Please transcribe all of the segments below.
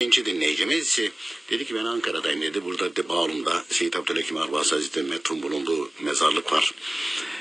İkinci dinleyicimiz e, dedi ki ben Ankara'dayım dedi. Burada de Bağlum'da Seyit Abdülhakim Arbaz Hazretleri metrum bulunduğu mezarlık var.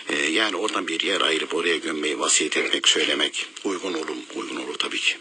E, yani oradan bir yer ayırıp oraya gömmeyi vasiyet etmek, söylemek uygun olur? Uygun olur tabii ki.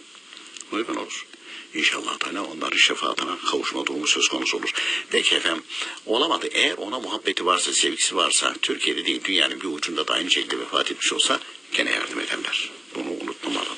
Uygun olur. İnşallah Teala onların şefaatine kavuşma durumu söz konusu olur. Peki efendim olamadı. Eğer ona muhabbeti varsa, sevgisi varsa Türkiye'de değil dünyanın bir ucunda da aynı şekilde vefat etmiş olsa gene yardım ederler. Bunu unutmamalı.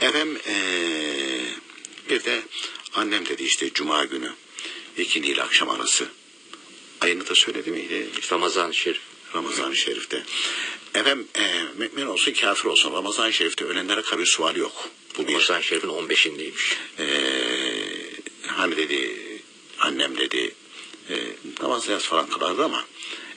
Efendim eee, bir de annem dedi işte cuma günü ikindi ile akşam arası. Ayını da söyledi miydi? İşte Ramazan-ı Şerif. Ramazan-ı Şerif'te. Efendim eee mümin olsun kafir olsun Ramazan-ı Şerif'te ölenlere kabir suali yok. Bu bir. Ramazan-ı Şerif'in 15'indeymiş. Eee, hani dedi annem dedi e, namaz falan kılardı ama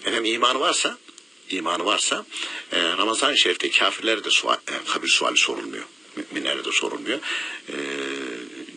efendim imanı varsa imanı varsa e, Ramazan-ı Şerif'te kafirlere de sual, e, kabir suali sorulmuyor. Müminlere de sorulmuyor. E,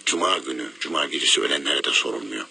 Cuma günü, Cuma gecesi ölenlere de sorulmuyor.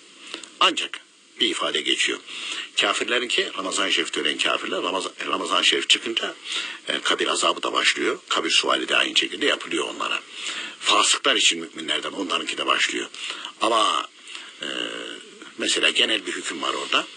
Ancak bir ifade geçiyor. Kafirlerinki Ramazan-ı Şerif'te ölen kafirler Ramazan, Ramazan-ı Şerif çıkınca e, kabir azabı da başlıyor. Kabir suali de aynı şekilde yapılıyor onlara. Fasıklar için müminlerden onlarınki de başlıyor. Ama e, mesela genel bir hüküm var orada.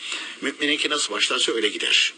Mümininki nasıl başlarsa öyle gider.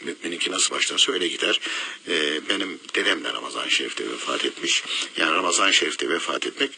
Mümininki nasıl başlarsa öyle gider. Ee, benim dedem de Ramazan-ı Şerif'te vefat etmiş. Yani Ramazan-ı Şerif'te vefat etmek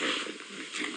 e,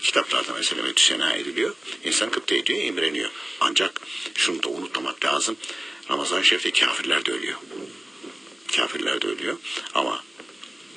kitaplarda mesela metüsena ediliyor. İnsan kıpta ediyor, imreniyor. Ancak şunu da unutmamak lazım. Ramazan-ı Şerif'te kafirler de ölüyor. Kafirler de ölüyor. Ama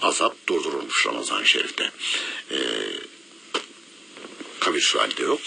azap durdurulmuş Ramazan-ı Şerif'te. Ee, kabir suali de yok.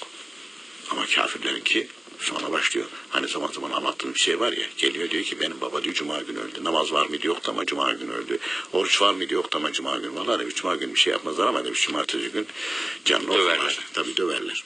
Ama kafirlerinki sonra başlıyor. Hani zaman zaman anlattığım bir şey var ya. Geliyor diyor ki benim baba diyor cuma günü öldü. Namaz var mıydı yok ama cuma günü öldü. Oruç var mıydı yok ama cuma günü. Vallahi demiş cuma günü bir şey yapmazlar ama demiş cumartesi gün canlı Döverler. okurlar. Tabii döverler.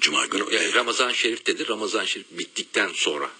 Cuma günü Yani Ramazan-ı Şerif dedi. Ramazan-ı Şerif bittikten sonra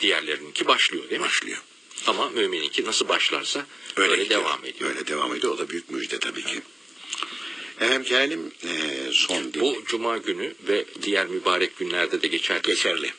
diğerlerininki başlıyor değil mi? başlıyor. Ama mümininki nasıl başlarsa öyle, gidiyor. devam ediyor. Öyle devam ediyor. O da büyük müjde tabii ki. Efendim gelelim eee, son din. Bu cuma günü ve diğer mübarek günlerde de geçerli. geçerli.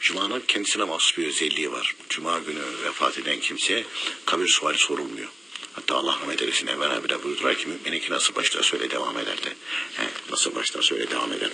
Cuma'nın kendisine mahsus bir özelliği var. Cuma günü vefat eden kimseye kabir suali sorulmuyor. Hatta Allah rahmet eylesin Enver abi de buyurdular ki mümininki nasıl başlar söyle devam eder de. He, nasıl başlar söyle devam eder.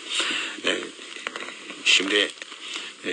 E, şimdi e,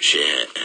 şeye e,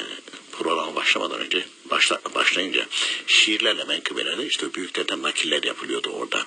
programa başlamadan önce başla, başlayınca şiirlerle menkıbelerle işte büyüklerden nakiller yapılıyordu orada.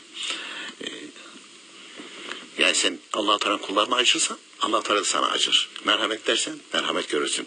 E, yani sen Allah Teala kullarına acırsan Allah Teala sana acır. Merhamet dersen merhamet görürsün.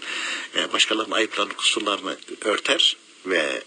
Ee, başkalarının ayıplarını, kusurlarını örter ve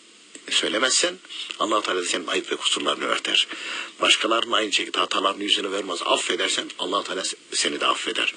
söylemezsen Allah Teala senin ayıp ve kusurlarını örter. Başkalarının aynı şekilde hatalarını yüzüne vermez. Affedersen Allah Teala seni de affeder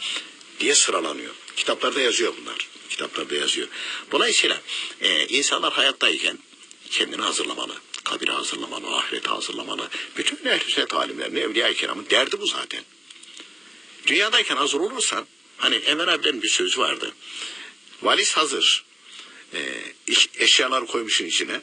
diye sıralanıyor. Kitaplarda yazıyor bunlar. Kitaplarda yazıyor. Dolayısıyla e, insanlar hayattayken kendini hazırlamalı. Kabire hazırlamalı, ahirete hazırlamalı. Bütün ehl-i sünnet alimlerini, evliya-i kiramın derdi bu zaten. Dünyadayken hazır olursan, hani Emel abilerin bir sözü vardı. Valiz hazır, e, iş- eşyalar koymuşsun içine,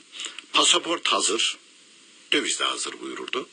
pasaport hazır, döviz de hazır buyururdu.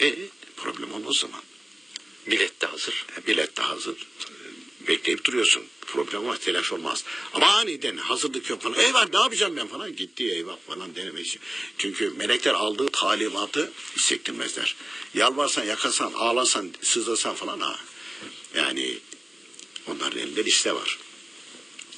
E problem olmaz zaman. Bilet de hazır. E, Bilet de hazır. Bekleyip duruyorsun. Problem var, telaş olmaz. Ama aniden hazırlık yok falan. Eyvah ne yapacağım ben falan. Gitti eyvah falan denemek için. Çünkü melekler aldığı talimatı hissettirmezler. Yalvarsan, yakasan, ağlasan, sızlasan falan ha. Yani onların elinde liste var.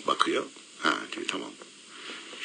Bakıyor. Ha diyor tamam.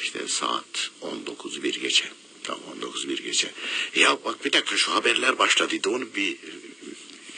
İşte saat 19 bir geçe. Tamam 19 bir geçe. Ya bak bir dakika şu haberler başladıydı. Onu bir.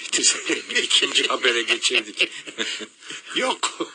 İkinci habere geçirdik. Yok.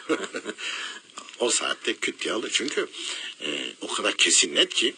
o saatte küt yağlı. Çünkü e, o kadar kesin net ki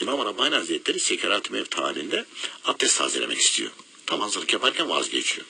İmam Rabbani Hazretleri sekerat-ı mevt halinde abdest tazelemek istiyor. Tam hazırlık yaparken vazgeçiyor.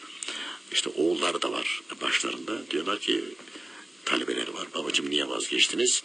İşte oğulları da var başlarında. Diyorlar ki talebeleri var. Babacığım niye vazgeçtiniz?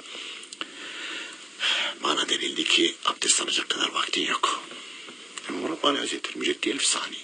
Bana denildi ki abdest alacak kadar vaktin yok. İmam Rabbani Hazretleri müceddi elif saniye.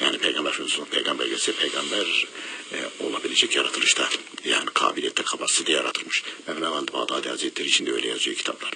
Yani peygamber Efendimiz'in peygamber gelse peygamber e, olabilecek yaratılışta. Yani kabiliyette kapasitede yaratılmış. Mevlam Hamdi Bağdadi Hazretleri için de öyle yazıyor kitaplar.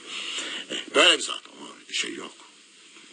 E, böyle bir zat ama şey yok.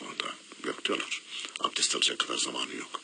Orada yok diyorlar. Abdest alacak kadar zamanı yok.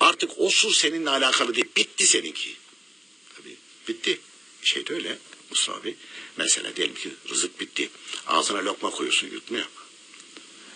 Artık o su seninle alakalı değil. Bitti seninki. Tabii bitti. Şey de öyle Mustafa Bey. Mesela diyelim ki rızık bitti. Ağzına lokma koyuyorsun yutmuyor.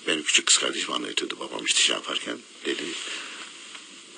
Benim küçük kız kardeşim anlatıyordu babam işte şey yaparken dedi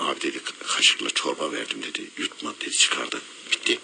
abi dedi kaşıkla çorba verdim dedi yutma dedi çıkardı bitti.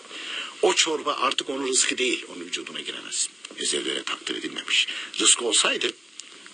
O çorba artık onun rızkı değil onun vücuduna giremez. Ezelde takdir edilmemiş. Rızkı olsaydı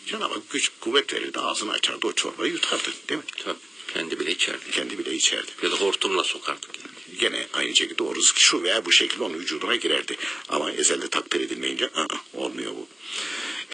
Cenab-ı Hak güç kuvvet verirdi ağzını açardı o çorbayı yutardı değil mi? Tabii. Kendi bile içerdi. Kendi bile içerdi. Ya da hortumla sokardık. Yani. Gene aynı şekilde o rızık şu veya bu şekilde onun vücuduna girerdi. Ama ezelde takdir edilmeyince ı-ı, olmuyor bu.